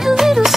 a little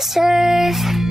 deserve.